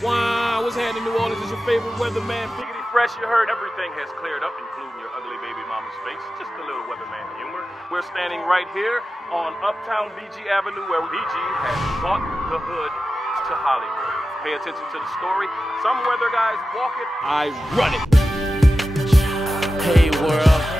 Wow, what's happening in New Orleans? Is your favorite weatherman, Piggity Fresh? You heard everything has cleared up, including your ugly baby mama's face. Just a little weatherman humor. We're standing right here on Uptown BG Avenue, where BG has brought the hood to Hollywood. Pay attention to the story. Some weather guys walk it, I run it. Hey world,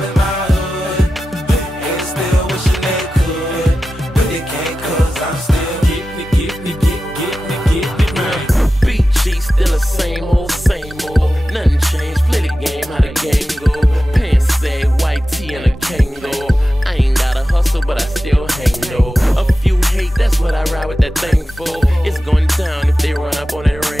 hustle, but I still hang though. A few hate, that's what I ride with that thing for. It's going down if they run up on that ring.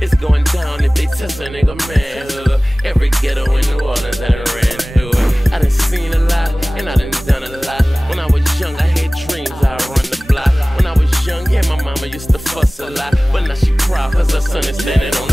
It's going down if they test a nigga manhood. Every ghetto in New Orleans I done ran through. I done seen a lot and I done done a lot. When I was young, I had dreams I run the block. When I was young, yeah, my mama used to fuss a lot. But now she proud cause her son is standing on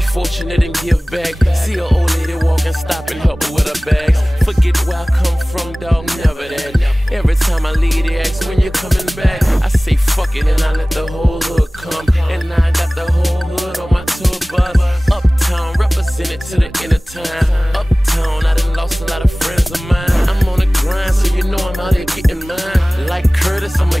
fortunate and give back. See a old lady walking, stop and help her with her bags. Forget where I come from, dog, never that. Every time I leave, they ask when you're coming back. I say fuck it and I let the whole hood come. And now I got the whole hood on my tour bus. Uptown, represented to the inner time. Uptown, I done lost a lot of friends of mine. I'm on the grind, so you know I'm out here getting mine. Like Curtis, I'ma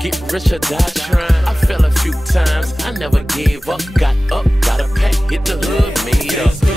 get rich or die trying. I fell a few times, I never gave up. Got up, got a hit the hood, made up.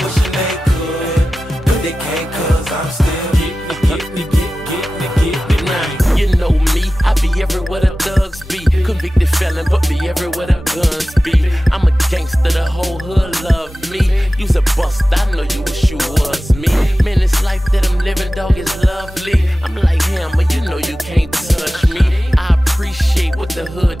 I know you wish you was me. Man, this life that I'm living, dog, is lovely. I'm like him, but you know you can't touch me. I appreciate what the hood